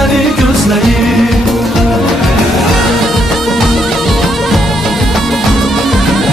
seni gözləyim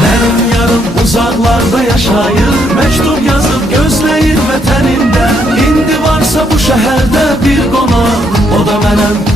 Mənim yarım uzaqlarda yaşayır Məktub yazıb gözləyir vətənində İndi varsa bu şəhərdə bir qonaq O da mənəm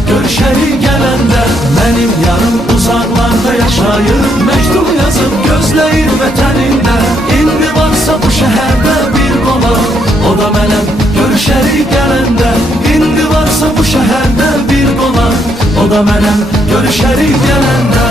da mənəm görüşəli gələndə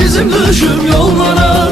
bizim düşüm yollara.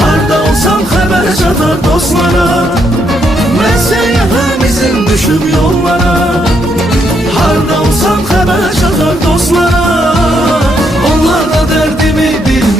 Harda olsam haber çatar dostlara. Mesela bizim düşüm yollara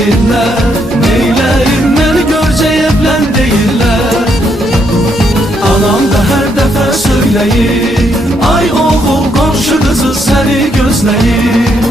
bilmirlər Neyləyim məni görcə evlən deyirlər Anam da hər dəfə söyləyir Ay oğul qonşu qızı səni gözləyir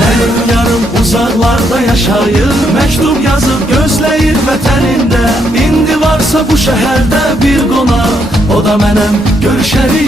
Benim yarım uzaklarda yaşayır Mektup yazıp gözləyir vətənində İndi varsa bu şəhərdə bir qonaq O da mənəm görüşəli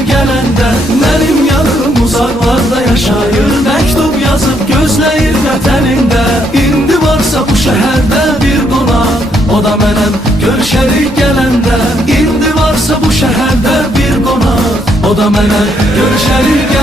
yaşayır Mektup yazıp gözləyir vətənində. İndi varsa bu şəhərdə bir qonaq O da mənəm görüşəli gələndə. İndi varsa bu şəhərdə bir qonaq O da mənəm görüşəli gələndə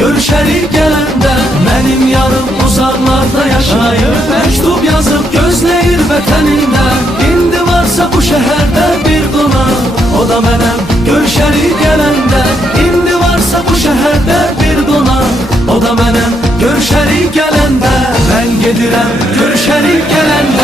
görüşəli gələndə Mənim yarım uzaklarda yaşayır Mektup yazıp gözləyir vətənində İndi varsa bu şəhərdə bir qonaq O da mənəm görüşəli gələndə İndi varsa bu şəhərdə bir qonaq O da mənəm görüşəli gələndə Mən gedirəm görüşəli gələndə